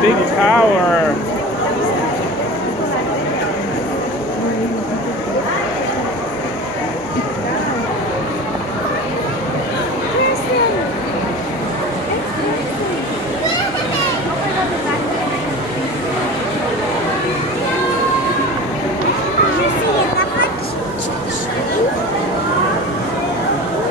big power.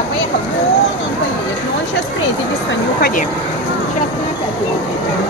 Куда? Поехал. Ну, Вон он поедет. Но он сейчас встретит. Не уходи. Сейчас мы опять его.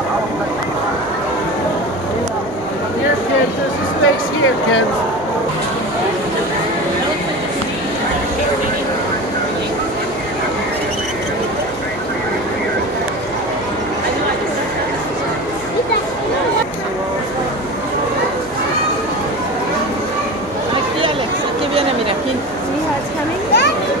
See how it's coming. Daddy,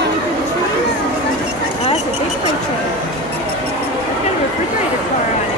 coming through the trees. Oh, that's a big freight train. kind of refrigerator car